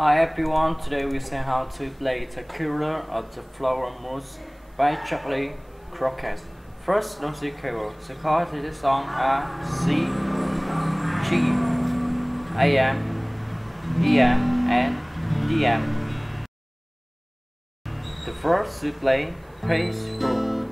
Hi everyone, today we see how to play The Killer of the Flower Moon by Charley Crockett. First, don't see cable. The chords of this song are C, G, AM, EM, and DM. The first to play peaceful,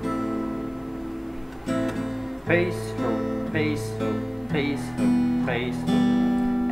peaceful, peaceful, peaceful, peaceful,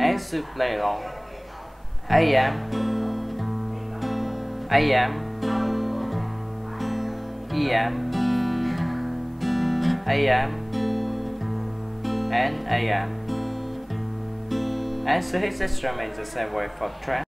and to play along. AM. I AM. EM AM. I am. And I AM. And so his instrument is the same way for track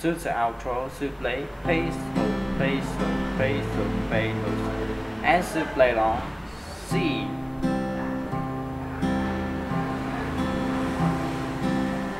to the outro to play peaceful peaceful peaceful peaceful and to play long C.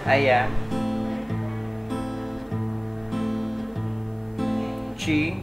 I AM G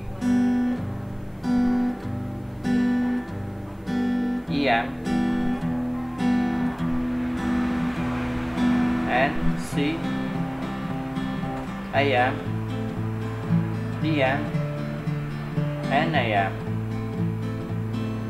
E M N C A M D M N A M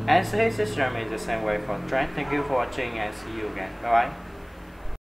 and system is the same way for track. Thank you for watching and see you again. Bye bye.